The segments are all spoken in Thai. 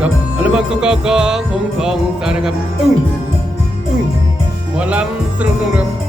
กับอัลบั้มก็ก็ก็ของทองสานะครับ อึ้งอึ้งหมอลำสนุๆสนุกครับ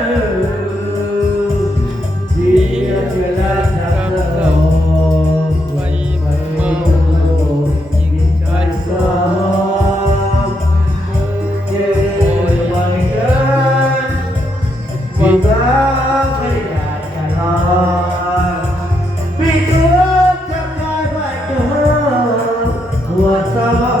Sama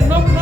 No.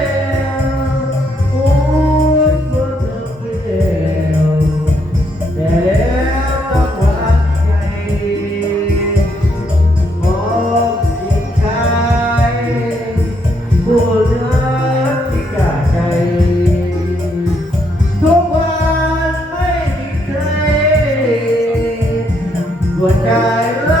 I love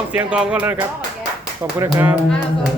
องเสียงทองก็แล้วนะครับ ขอบคุณนะครับ